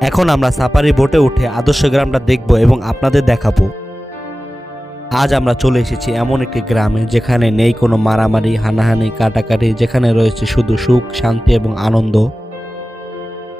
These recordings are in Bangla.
এখন আমরা সাফারি বোটে উঠে আদর্শ গ্রামটা দেখব এবং আপনাদের দেখাবো। আজ আমরা চলে এসেছি এমন একটি গ্রামে যেখানে নেই কোনো মারামারি, হানাহানি, কাটাকাটি, যেখানে রয়েছে শুধু সুখ, শান্তি এবং আনন্দ।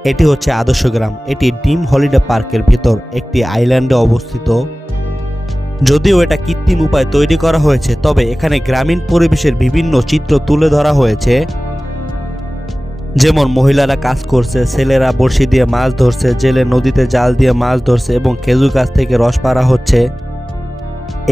এটি হচ্ছে আদর্শ গ্রাম। এটি ডিম হলিডে পার্কের ভিতর একটি আইল্যান্ডে অবস্থিত। যদিও এটা কৃত্রিম উপায় তৈরি করা হয়েছে, তবে এখানে গ্রামীণ পরিবেশের বিভিন্ন চিত্র তুলে ধরা হয়েছে। যেমন মহিলারা কাজ করছে, ছেলেরা বড়শি দিয়ে মাছ ধরছে, জেলে নদীতে জাল দিয়ে মাছ ধরছে এবং খেজুর গাছ থেকে রস পাড়া হচ্ছে।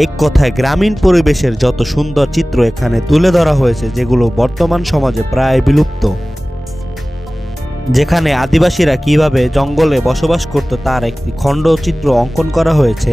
এক কথায় গ্রামীণ পরিবেশের যত সুন্দর চিত্র এখানে তুলে ধরা হয়েছে, যেগুলো বর্তমান সমাজে প্রায় বিলুপ্ত। যেখানে আদিবাসীরা কীভাবে জঙ্গলে বসবাস করত তার একটি খণ্ডচিত্র অঙ্কন করা হয়েছে।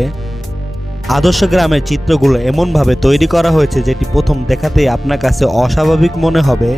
আদর্শ গ্রামের চিত্রগুলো এমনভাবে তৈরি করা হয়েছে, যেটি প্রথম দেখাতেই আপনার কাছে অস্বাভাবিক মনে হবে।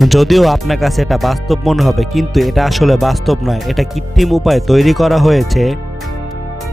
যদিও আপনার কাছে এটা বাস্তব মনে হবে, কিন্তু এটা আসলে বাস্তব নয়। এটা কৃত্রিম উপায়ে তৈরি করা হয়েছে।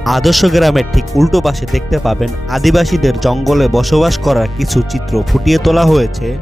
আদর্শ গ্রামের ঠিক উল্টো পাশে দেখতে পাবেন আদিবাসীদের জঙ্গলে বসবাস করার কিছু চিত্র ফুটিয়ে তোলা হয়েছে।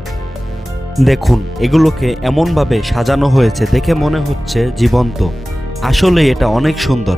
দেখুন, এগুলোকে এমনভাবে সাজানো হয়েছে দেখে মনে হচ্ছে জীবন্ত। আসলে এটা অনেক সুন্দর।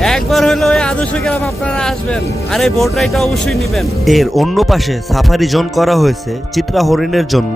একবার হলো এই আদর্শ গ্রাম আপনারা আসবেন, আর এই বোট রাইডটা অবশ্যই নেবেন। এর অন্য পাশে সাফারি জোন করা হয়েছে চিত্রা হরিণের জন্য।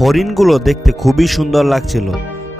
হরিণগুলো দেখতে খুবই সুন্দর লাগছিল।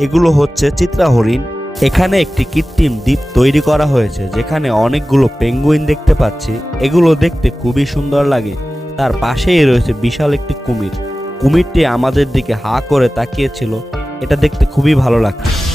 এগুলো হচ্ছে চিত্রা হরিণ। এখানে একটি কৃত্রিম দ্বীপ তৈরি করা হয়েছে, যেখানে অনেকগুলো পেঙ্গুইন দেখতে পাচ্ছি। এগুলো দেখতে খুবই সুন্দর লাগে। তার পাশেই রয়েছে বিশাল একটি কুমির। কুমিরটি আমাদের দিকে হা করে তাকিয়েছিল। এটা দেখতে খুবই ভালো লাগছে।